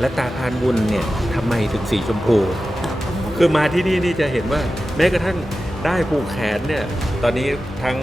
และตาพานบุญเนี่ยทำไมถึงสีชมพู คือมาที่นี่นี่จะเห็นว่า แม้กระทั่งได้ผูกแขนเนี่ยตอนนี้ทั้ง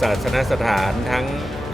ศาสนสถานทั้ง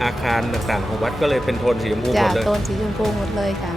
อาคารต่างๆของวัดก็เลยเป็นโทนสีชมพูหจามกดเลยต้นสีชมพูหมดเลยค่ะ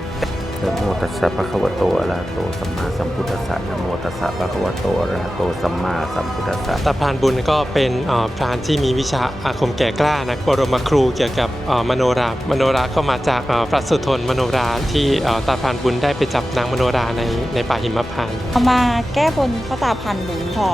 นะโมตัสสะภะคะวะโตอะระหะโตสัมมาสัมพุทธัสสะนะโมตัสสะภะคะวะโตอะระหะโตสัมมาสัมพุทธัสสะตาพรานบุญก็เป็นเอ่อพรานที่มีวิชาอาคมแก่กล้านะบรมครูเกี่ยวกับเอ่อมโนรามโนราก็มาจากเอ่อพระสุทนมโนราที่เอ่อตาพรานบุญได้ไปจับนางมโนราในในป่าหิมพานต์เอามาแก้บนพระตาพันบุญขอ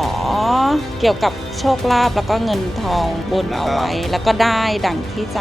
เกี่ยวกับโชคลาภแล้วก็เงินทองบนเอาไว้ แล้วก็ได้ดังที่ใจ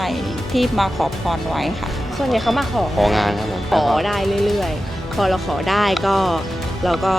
ที่มาขอพรไว้ค่ะ ส่วนใหญ่เขามาขอของานครับผมขอได้เรื่อยๆ พอเราขอได้ก็เราก็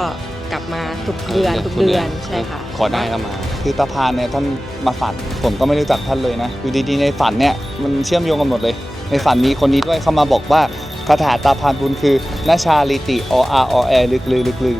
กลับมาทุกเดือนทุกเดือนใช่ค่ะขอได้ก็มา คือตาพานเนี่ยท่านมาฝันผมก็ไม่รู้จักท่านเลยนะอยู่ดีๆในฝันเนี่ยมันเชื่อมโยงกันหมดเลย ในฝันมีคนนี้ด้วยเข้ามาบอกว่าคาถาตาพานบุญคือนาชาลิติออาอแอลึกลือลึกลือ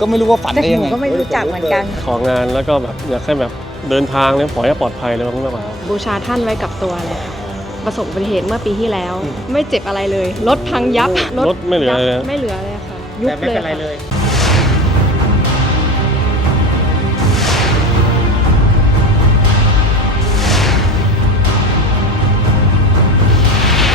ก็ไม่รู้ว่าฝันแต่ได้หยังนูไงก็ไม่รู้จักเหมือนกัน ของานแล้วก็แบบอยากให้แบบเดินทางเนี่ยขอให้ปลอดภัยเลยมากกว่าบูชาท่านไว้กับตัวเลยค่ะ ประสบอุบัติเหตุเมื่อปีที่แล้ว ไม่เจ็บอะไรเลย รถพังยับรถไม่เหลือเลยยับไม่เหลือเลยค่ะยุบเลยค่ะอันนี้ไหวยั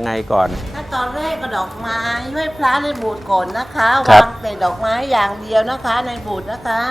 งไงก่อน ถ้าตอนแรกก็ดอกไม้ไหว้พระในโบูตก่อนนะคะครับวางแต่ดอกไม้อย่างเดียวนะคะ ในโบูตนะคะ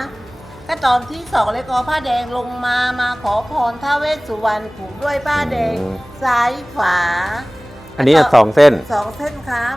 ถ้าตอนที่สองเลยก็ผ้าแดงลงมามาขอพรท้าวเวสสุวรรณผูกด้วยผ้าแดงซ้ายขวาอันนี้สองเส้นสองเส้นครับ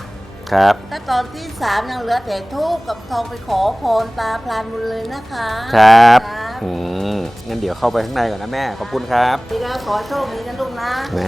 ครับ ถ้าตอนที่สามยังเหลือแต่ทูบกับทองไปขอพรตาพรานบุญเลยนะคะครับครับอืมงั้นเดี๋ยวเข้าไปข้างในก่อนนะแม่ขอบคุณครับดีแล้วขอโชคดีนะลูกนะแม่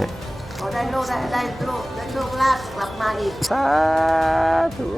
ขอได้โลกได้ได้โลกได้โชคลาภกลับมาอีก สาธุ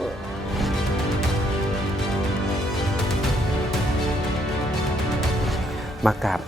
มากราบ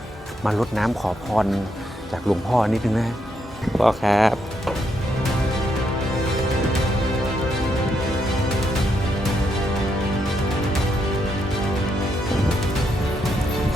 มาลดน้ำขอพรจากหลวงพ่อนิดนึงนะพ่อครับ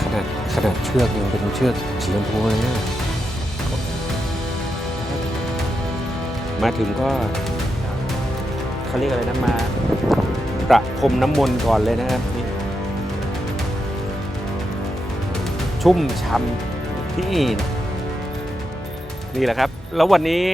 ขนาดขนาดเชือกยังเป็นเชือกสีชมพูเลยนะ มาถึงก็เขาเรียกอะไรนะมาประพรมน้ำมนต์ก่อนเลยนะครับนี่ชุ่มช่ำที่นี่แหละครับ แล้ววันนี้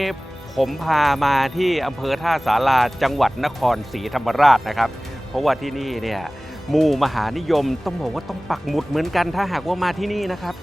ผมพามาที่อำเภอท่าสาราจังหวัดนครศรีธรรมราชนะครับ เพราะว่าที่นี่เนี่ยหมู่มหานิยมต้องบอกว่าต้องปักหมุดเหมือนกันถ้าหากว่ามาที่นี่นะครับ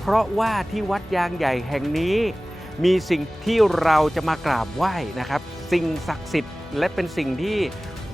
เพราะว่าที่วัดยางใหญ่แห่งนี้ มีสิ่งที่เราจะมากราบไหว้นะครับ สิ่งศักดิ์สิทธิ์ และเป็นสิ่งที่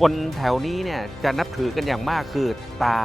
คนแถวนี้เนี่ยจะนับถือกันอย่างมากคือตา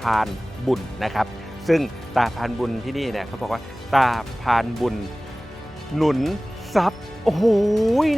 พานบุญนะครับ ซึ่งตาพานบุญที่นี่เนี่ยเขาบอกว่าตาพานบุญ หนุนทรัพย์โอ้โห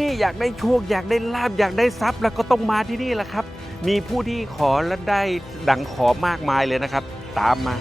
นี่อยากได้โชคอยากได้ลาบอยากได้ทรัพย์แล้วก็ต้องมาที่นี่แหละครับ มีผู้ที่ขอและได้ดังขอมากมายเลยนะครับ ตามมา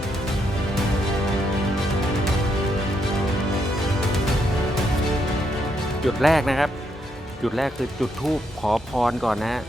จุดแรกนะครับ จุดแรกคือจุดทูบขอพรก่อนนะ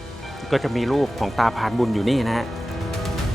ก็จะมีรูปของตาพานบุญอยู่นี่นะฮะ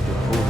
จุดธูป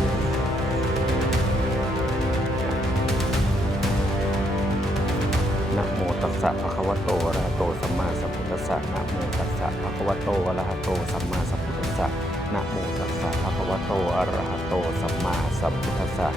นะโมตัสสะภะคะวะโตอะระหะโตสัมมาสัมพุทธัสสะนะโมตัสสะภะคะวะโตอะระหะโตสัมมาสัมพุทธัสสะนะโมตัสสะภะคะวะโตอะระหะโตสัมมาสัมพุทธัสสะ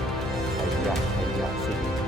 ชัยยะชัยยะสิ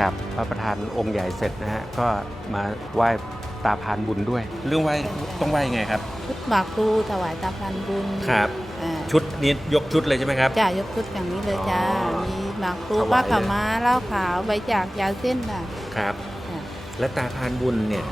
กราบพระประธานองค์ใหญ่เสร็จนะฮะก็มาไหว้ตาพานบุญด้วย เรื่องไหว้ต้องไหว้ยังไงครับ ชุดหมากพลูถวายตาพันบุญครับ อ่าชุดนี้ยกชุดเลยใช่ไหมครับ จ้ายกชุดอย่างนี้เลยจ้า อ๋อมีหมากพลูถวายผ้าขาวเลยม้าเหล้าขาวใบจากยาเส้นค่ะครับค่ะและตาพานบุญเนี่ย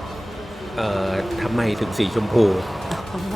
เอ่อทำไมถึงสีชมพู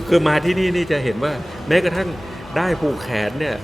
คือมาที่นี่นี่จะเห็นว่าแม้กระทั่งได้ผูกแขนเนี่ย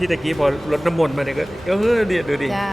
ที่ตะกี้พอรดน้ำมนต์มาเนี่ยก็เออเนี่ยดูดิ จ้า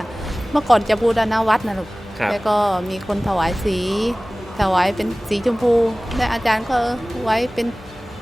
เมื่อก่อนจะบูรณวัดนะลูก ครับ แล้วก็มีคนถวายสี ถวายเป็นสีชมพู และอาจารย์ก็ไว้เป็น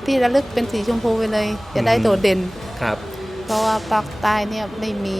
ที่ระลึกเป็นสีชมพูไปเลย จะได้โดดเด่น ครับ เพราะว่าภาคใต้เนี่ยไม่มี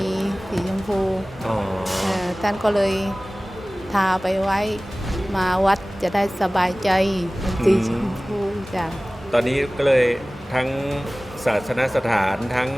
สีชมพูอ๋อ เอ่อท่านก็เลยทาไปไว้มาวัดจะได้สบายใจเป็นสีชมพูจ้ะตอนนี้ก็เลยทั้งศาสนสถานทั้ง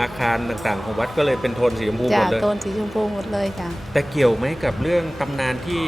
อาคารต่างๆ ของวัดก็เลยเป็นโทนสีชมพูหจ้ะมดเลย โทนสีชมพูหมดเลยจ้ะแต่เกี่ยวไหมกับเรื่องตำนานที่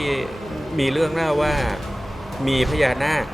มีเรื่องเล่าว่ามีพญานาค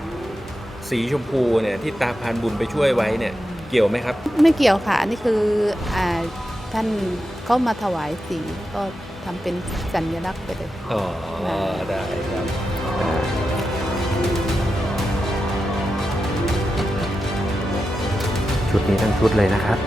สีชมพูเนี่ยที่ตาพานบุญไปช่วยไว้เนี่ยเกี่ยวไหมครับ ไม่เกี่ยวค่ะอันนี่คืออ่าท่านเขามาถวายสีก็ทำเป็นสัญลักษณ์ไปเลย อ๋อ ได้ครับ ชุดนี้ทั้งชุดเลยนะครับ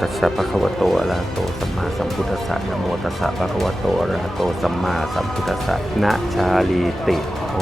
ตัสสะภะคะวะโตอะระหะโตสัมมาสัมพุทธัสสะนะโมตัสสะภะคะวะโตอะระหะโตสัมมาสัมพุทธัสสะนะชาลีติอ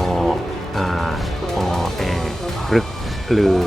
อาอแอรึกลือ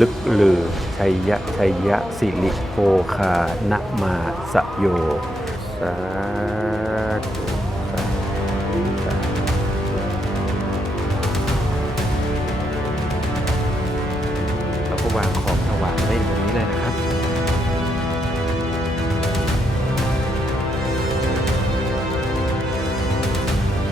ลึกลือ ชัยยะ ชัยยะ สิริโภคานะมาสโย สาธุสาธุ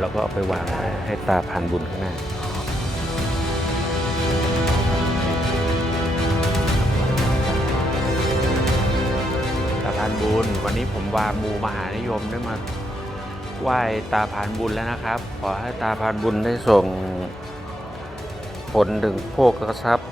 เราก็เอาไปวางไว้ให้ตาผ่านบุญข้างหน้า ตาพานบุญ วันนี้ผมวางมูมหานิยมได้มาไหว้ตาพานบุญแล้วนะครับ ขอให้ตาพานบุญได้ส่งผลถึงโภคทรัพย์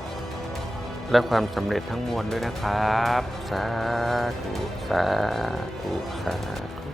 และความสำเร็จทั้งมวลด้วยนะครับ สาธุสาธุสาธุ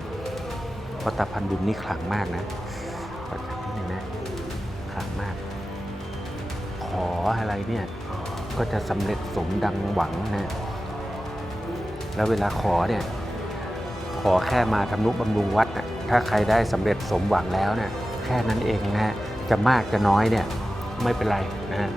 เพราะตาพันบุญนี่ขลังมากนะ ขลังมาก ขออะไรเนี่ยก็จะสำเร็จสมดังหวังนะ แล้วเวลาขอเนี่ย ขอแค่มาทำนุบำรุงวัดนะถ้าใครได้สำเร็จสมหวังแล้วเนี่ยแค่นั้นเองนะฮะจะมากจะน้อยเนี่ยไม่เป็นไรนะฮะ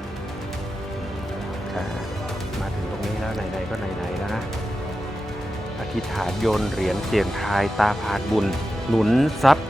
มาถึงตรงนี้แล้วไหนๆก็ไหนๆแล้วนะอธิษฐานโยนเหรียญเสี่ยงทายตาพาดบุญ หนุนทรัพย์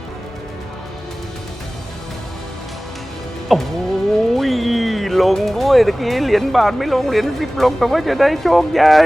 โอ้ยลงด้วยตะกี้เหรียญบาทไม่ลงเหรียญสิบลงแต่ว่าจะได้โชคใหญ่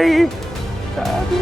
สาธุ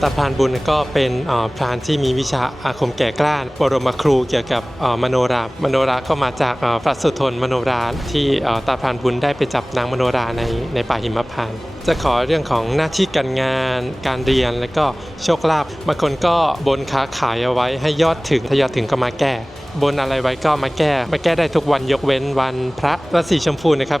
ตาพรานบุญก็เป็นพรานที่มีวิชาอาคมแก่กล้าบรมครูเกี่ยวกับมโนรามโนราก็มาจากพระสุทนมโนราที่ตาพรานบุญได้ไปจับนางมโนราในในป่าหิมพานต์จะขอเรื่องของหน้าที่การงานการเรียนและก็โชคลาภบางคนก็บนค้าขายเอาไว้ให้ยอดถึงถ้ายอดถึงก็มาแก้ บนอะไรไว้ก็มาแก้ มาแก้ได้ทุกวันยกเว้นวันพระและสีชมพูนะครับ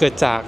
เกิดจาก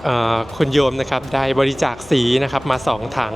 คุณโยมนะครับได้บริจาคสีนะครับมาสองถัง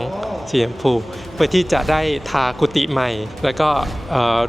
สีชมพู เพื่อที่จะได้ทากุฏิใหม่ แล้วก็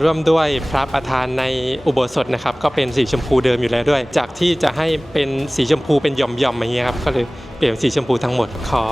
ร่วมด้วยพระประธานในอุโบสถนะครับก็เป็นสีชมพูเดิมอยู่แล้วด้วย จากที่จะให้เป็นสีชมพูเป็นหย่อมๆอย่างเงี้ยครับก็เลย เปลี่ยนสีชมพูทั้งหมด ขอ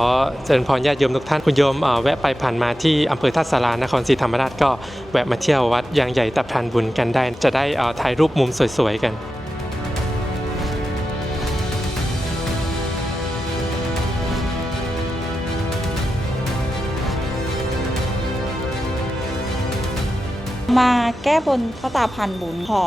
เจริญพรญาติโยมทุกท่านคุณโยมแวะไปผ่านมาที่อำเภอท่าสารานครศรีธรรมราชก็แวะมาเที่ยววัดยางใหญ่ตะพรานบุญกันได้ จะได้ถ่ายรูปมุมสวยๆกัน มาแก้บนพระตาพันบุญขอ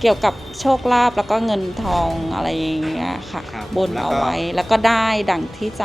เกี่ยวกับโชคลาภแล้วก็เงินทองอะไรอย่างเงี้ยค่ะ ครับบนแล้วก็ เอาไว้ แล้วก็ได้ดังที่ใจ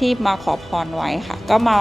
ที่มาขอพรไว้ค่ะ ก็มา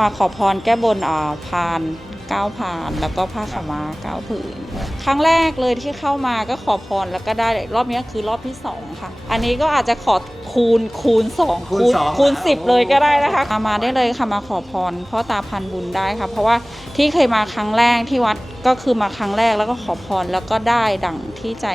มาขอพรแก้บนอ่าพานเก้าพาน แล้วก็ผ้าขาวมาเก้าผืน ครั้งแรกเลยที่เข้ามาก็ขอพรแล้วก็ได้รอบนี้คือรอบที่สองค่ะ อันนี้ก็อาจจะขอ คูณคูณสองคูณสองคูณอะสิบโอ้เลยก็ได้นะคะมามาได้เลยค่ะมาขอพรพ่อตาพันบุญได้ค่ะ เพราะว่าที่เคยมาครั้งแรกที่วัดก็คือมาครั้งแรกแล้วก็ขอพรแล้วก็ได้ดังที่ใจ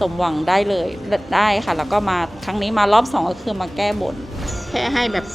สมหวังได้เลยได้ค่ะ แล้วก็มาครั้งนี้มารอบสองก็คือมาแก้บน แค่ให้แบบ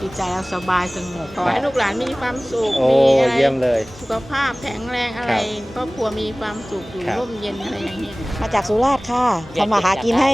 จิตใจเราสบายสงบขอให้ลูกหลานมีความสุขโอ้มีอะไรเยี่ยมเลย สุขภาพแข็งแรงอะไรครอบครัวมีความสุขอยู่ครับ ร่มเย็นอะไรอย่างเงี้ย มาจากสุราษฎร์ค่ะทำมาหากินให้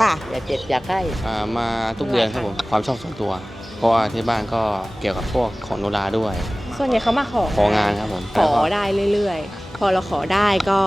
ค่ะ อย่าเจ็บอยากได้อ่ามาทุกเดือนครับผมความชอบส่วนตัว เพราะว่าที่บ้านก็เกี่ยวกับพวกของโนราด้วย ส่วนใหญ่เขามาขอของานครับผมขอได้เรื่อยๆ พอเราขอได้ก็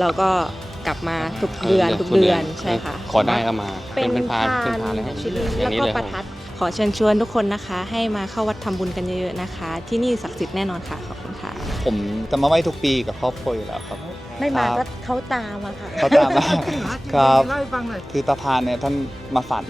เราก็กลับมาทุกเดือนทุกเดือนใช่ค่ะ ขอได้ก็มา เป็นเป็นพานพาเป็นนพานเลยครับชิลีอแล้ย่าวงนี้ก็เลยคปรับระทัด ขอเชิญชวนทุกคนนะคะ ให้มาเข้าวัดทำบุญกันเยอะๆนะคะ ที่นี่ศักดิ์สิทธิ์แน่นอนค่ะขอบคุณค่ะ ผมจะมาไหว้ทุกปีกับครอบครัวอยู่แล้วครับ ไม่มาคก็รับเขาตามมาค่ะเขาตามมาครับคือตาพานเนี่ยท่านมาฝัน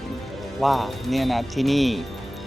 ว่าเนี่ยนะที่นี่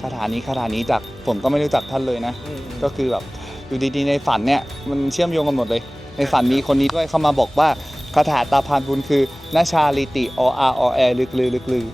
คาถานี้คาถานี้จากผมก็ไม่รู้จักท่านเลยนะ ก็คือแบบอยู่ดีๆในฝันเนี่ยมันเชื่อมโยงกันหมดเลย ในฝันมีคนนี้ด้วยเข้ามาบอกว่า คาถาตาพานบุญคือนาชาลิติออาอแอลึกลือลึกลือ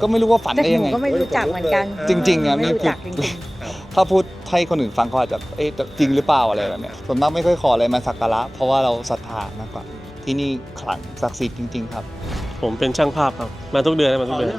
ก็ไม่รู้ว่าฝันแต่ได้หยังนูไง ก็ไม่รู้จักเหมือนกันจริงๆอะไม่นี่รู้คือจักจริงถ้าพูดให้คนอื่นฟังเขาอาจจะเอ๊ะจริงหรือเปล่าอะไรแบบเนี้ยส่วนมากไม่ค่อยขออะไรมาสักการะ เพราะว่าเราศรัทธามากกว่า ที่นี่ขลังศักดิ์สิทธิ์จริง ๆ ครับ ผมเป็นช่างภาพครับ มาทุกเดือนมาทุกเดือน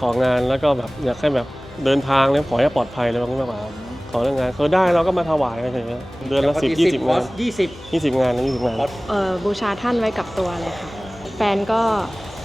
ของานแล้วก็แบบอยากให้แบบเดินทางเนี่ยขอให้ปลอดภัยเลยบางทีมากกว่าครับ ขอเรื่องงานเขาได้เราก็มาถวายอะไรอย่างเงี้ยเดือนละสิบยี่สิบงานยี่สิบยี่สิบงานนะยี่สิบงาน เอ่อบูชาท่านไว้กับตัวเลยค่ะ แฟนก็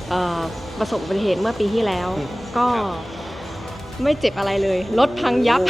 เอ่อประสบอุบัติเหตุเมื่อปีที่แล้ว ก็ไม่เจ็บอะไรเลย รถพังยับ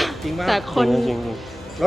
แต่คน จริงๆจริง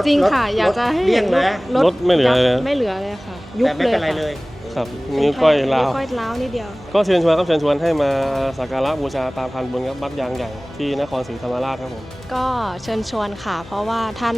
จริงค่ะ อยากจะให้รถรถไม่เหลือเลยยับไม่เหลือเลยค่ะ ยุบเลยค่ะๆ ครับนิ้วก้อยลาว นิ้วก้อยล้าวนิดเดียว ก็เชิญชวนครับเชิญชวนให้มาสักการะบูชาตาพันบุญครับวัดยางใหญ่ที่นครศรีธรรมราชครับผม ก็เชิญชวนค่ะ เพราะว่าท่าน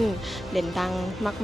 เด่นดัง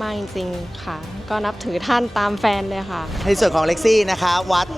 มาก ๆ จริง ๆ ค่ะ ก็นับถือท่านตามแฟนเลยค่ะ ในส่วนของเล็กซี่นะคะวัดเอ่อ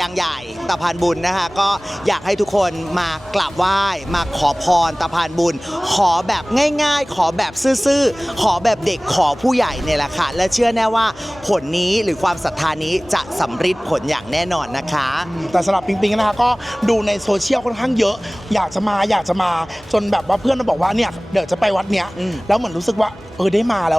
ยางใหญ่ตะพานบุญนะคะก็อยากให้ทุกคนมากราบไหว้ มาขอพรตะพานบุญ ขอแบบง่าย ๆ ขอแบบซื่อๆ ขอแบบเด็กขอผู้ใหญ่เนี่ยแหละค่ะ และเชื่อแน่ว่าผลนี้หรือความศรัทธานี้จะสำฤทธิ์ผลอย่างแน่นอนนะคะ แต่สำหรับปิงปิงนะคะก็ดูในโซเชียลค่อนข้างเยอะ อยากจะมาอยากจะมาจนแบบว่าเพื่อนมาบอกว่าเนี่ยเดี๋ยวจะไปวัดเนี้ยอืมแล้วเหมือนรู้สึกว่า เออได้มาแล้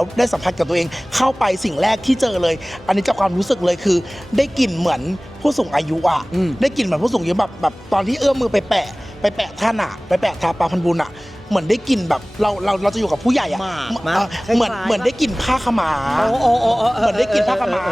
วได้สัมผัสกับตัวเอง เข้าไปสิ่งแรกที่เจอเลย อันนี้จากความรู้สึกเลยคือ ได้กลิ่นเหมือนผู้สูงอายุอะได้กลิ่นเหมือนผู้สูงอายุแบบแบบตอนที่เอื้อมมือไปแปะไปแปะท่านอะไปแปะทาปาพันบุญอะ เหมือนได้กลิ่นแบบเราเราเราจะอยู่กับผู้ใหญ่อะมาเอ่อคล้ายๆเหมือนเหมือนได้กลิ่นผ้าขาวม้าโอ้โอ้โอ้โอ้เหมือนได้กลิ่นผ้าขาวม้า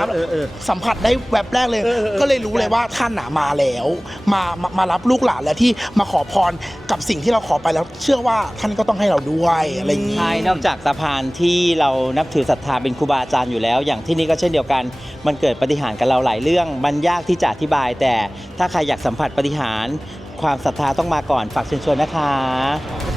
สัมผัสได้แวบแรกเลยก็เลยรู้เลยว่าท่านหนามาแล้วมามามารับลูกหลานแล้วที่มาขอพรกับสิ่งที่เราขอไปแล้ว เชื่อว่าท่านก็ต้องให้เราด้วยอะไรอย่างนี้ ใช่นอกจากสะพานที่เรานับถือศรัทธาเป็นครูบาอาจารย์อยู่แล้ว อย่างที่นี่ก็เช่นเดียวกัน มันเกิดปฏิหารย์กับเราหลายเรื่อง มันยากที่จะอธิบาย แต่ถ้าใครอยากสัมผัสปฏิหารย์ความศรัทธาต้องมาก่อนฝากเชิญชวนนะคะ